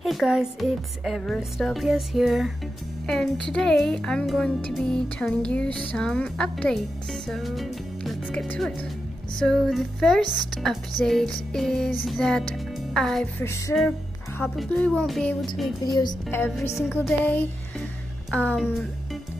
Hey guys, it's Everest LPS here, and today I'm going to be telling you some updates, so let's get to it. So the first update is that I for sure probably won't be able to make videos every single day, um,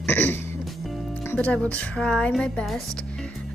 but I will try my best.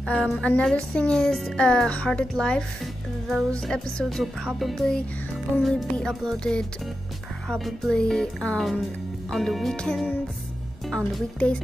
Um, another thing is uh, Hearted Life. Those episodes will probably only be uploaded probably um, on the weekends, on the weekdays,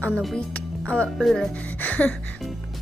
on the week, uh,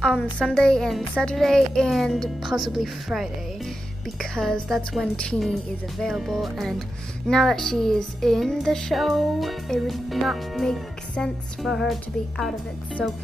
on Sunday and Saturday, and possibly Friday because that's when Teeny is available. And now that she is in the show, it would not make sense for her to be out of it. So,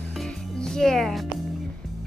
yeah.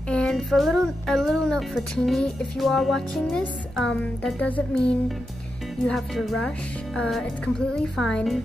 And for a little a little note for Teeny, if you are watching this, um, that doesn't mean you have to rush. Uh, it's completely fine.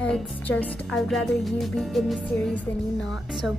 It's just I'd rather you be in the series than you not. So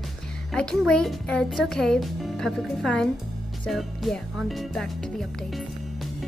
I can wait. It's okay, perfectly fine. So yeah, on back to the updates.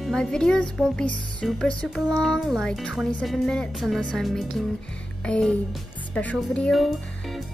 My videos won't be super super long, like 27 minutes, unless I'm making a special video.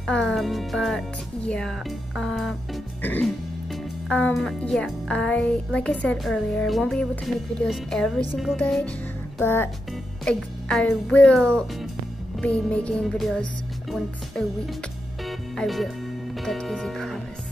Um, but yeah. Uh, Um, yeah, I, like I said earlier, I won't be able to make videos every single day, but I, I will be making videos once a week. I will. That is a promise.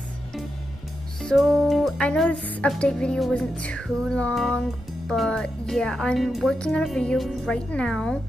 So, I know this update video wasn't too long, but yeah, I'm working on a video right now.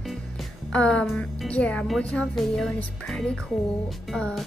Um, yeah, I'm working on a video and it's pretty cool. Uh,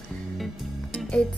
it's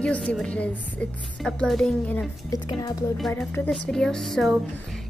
you'll see what it is. It's uploading and it's gonna upload right after this video. So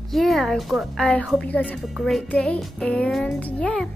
yeah, I, I hope you guys have a great day and yeah,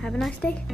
have a nice day.